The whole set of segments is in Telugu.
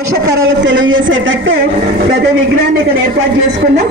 పోషకాలకు తెలియజేసేటట్టు ప్రతి విగ్రహాన్ని ఇక్కడ ఏర్పాటు చేసుకున్నాం.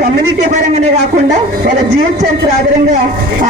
కమ్యూనిటీ పరంగానే కాకుండా వాళ్ళ జీవిత చరిత్ర ఆధారంగా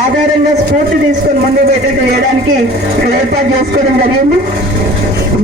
ఆధారంగా స్ఫూర్తి తీసుకొని ముందుకు పెట్టేట్టు చేయడానికి ఇక్కడ ఏర్పాటు చేసుకోవడం జరిగింది.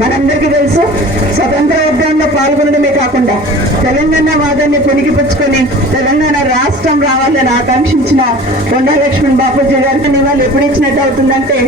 మనందరికీ తెలుసు స్వతంత్ర ఉద్యమంలో పాల్గొనడమే కాకుండా తెలంగాణ వాదాన్ని పుణికిపుచ్చుకొని తెలంగాణ రాష్ట్రం రావాలని ఆకాంక్షించిన కొండా లక్ష్మణ్ బాపూజీ గారికి వాళ్ళు ఎప్పుడు ఇచ్చినట్టు అవుతుందంటే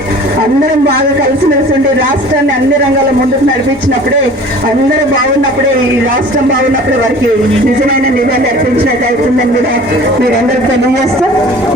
అందరం బాగా కలిసిమెలిసి ఉండి రాష్ట్రాన్ని అన్ని రంగాల ముందుకు నడిపించినప్పుడే అందరూ బాగున్నప్పుడే ఈ రాష్ట్రం బాగున్నప్పుడే వారికి నిజమైన నివాళి అర్పించినట్టు అవుతుందని కూడా మీరందరూ అందరికి తెలియజేస్తూ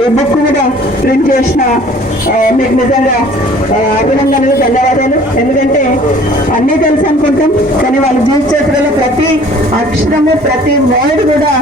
ఈ బుక్ కూడా ప్రింట్ చేసిన మీకు నిజంగా అభినందనలు ధన్యవాదాలు. ఎందుకంటే అన్నీ తెలుసు అనుకుంటాం. కానీ వాళ్ళ జీవిత చరిత్రలో ప్రతి అక్షరము ప్రతి వర్డ్ కూడా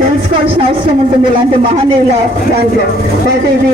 తెలుసుకోవాల్సిన అవసరం ఉంటుంది ఇలాంటి మహనీయుల దాంట్లో. అయితే ఇది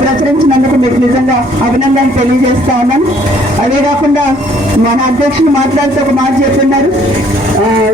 ప్రచురించినందుకు మీకు నిజంగా అభినందన తెలియజేస్తా ఉన్నాం అదే కాకుండా మన అధ్యక్షులు మాట్లాడుతూ ఒక మాట చెప్తున్నారు.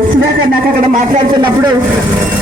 సుధాకర్ నాకు అక్కడ మాట్లాడుతున్నప్పుడు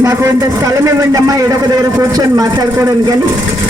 నాకు ఇంత స్థలం ఇవ్వండి అమ్మా ఏడొక దగ్గర కూర్చొని మాట్లాడుకోవడానికి కానీ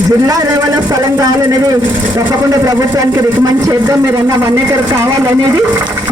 జిల్లా లెవెల్లో స్థలం కావాలనేది తప్పకుండా ప్రభుత్వానికి రికమెండ్ చేద్దాం. మీరు అన్న వన్ ఎకర్ కావాలనేది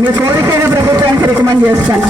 మీ కోరికగా ప్రభుత్వానికి రికమెండ్ చేస్తాను.